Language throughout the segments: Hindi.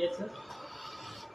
यस सर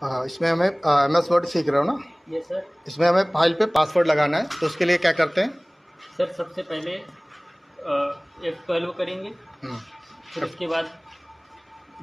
हाँ इसमें हमें एम एस वर्ड सीख रहे हो ना? यस सर इसमें हमें फ़ाइल पे पासवर्ड लगाना है तो उसके लिए क्या करते हैं? सर सबसे पहले एफ़ ट्वेल्व करेंगे। हम्म, फिर उसके बाद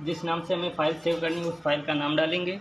जिस नाम से हमें फ़ाइल सेव करनी है उस फ़ाइल का नाम डालेंगे।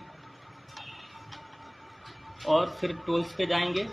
और फिर टूल्स पे जाएँगे।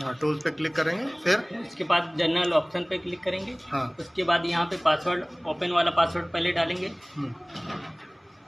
हाँ टूल्स पे क्लिक करेंगे फिर? उसके बाद जनरल ऑप्शन पे क्लिक करेंगे। हाँ। उसके बाद यहाँ पे पासवर्ड ओपन वाला पासवर्ड पहले डालेंगे। हम्म,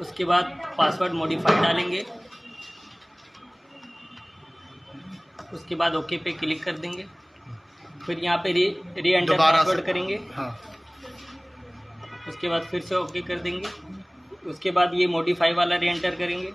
उसके बाद पासवर्ड मॉडिफाई डालेंगे। उसके बाद ओके पे क्लिक कर देंगे। फिर यहाँ पे री री एंटर पासवर्ड करेंगे। हाँ। उसके बाद फिर से ओके कर देंगे। उसके बाद ये मॉडिफाई वाला री एंटर करेंगे।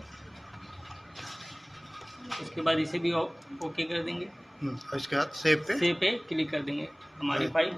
उसके बाद इसे भी ओके कर देंगे। इसके बाद सेव पे? सेव पे क्लिक कर देंगे हमारी। फ़ाइल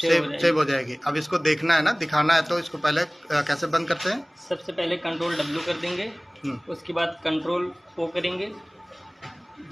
सेव सेव हो जाएगी। अब इसको देखना है ना दिखाना है तो इसको पहले कैसे बंद करते हैं? सबसे पहले कंट्रोल डब्ल्यू कर देंगे। हम्म, उसके बाद कंट्रोल ओ करेंगे।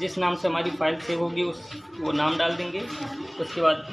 जिस नाम से हमारी फ़ाइल सेव होगी उस वो नाम डाल देंगे। उसके बाद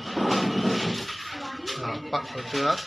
हाँ उसके बाद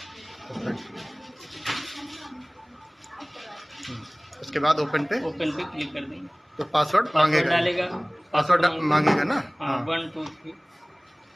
उसके बाद ओपन पे? ओपन पे क्लिक कर देंगे। तो पासवर्ड पासवर्ड मांगेगा। डालेगा। पासवर्ड मांगेगा। ना? हाँ वन टू थ्री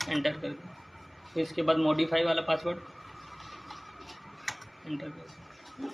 एंटर कर फिर इसके बाद मॉडिफाई वाला पासवर्ड एंटर कर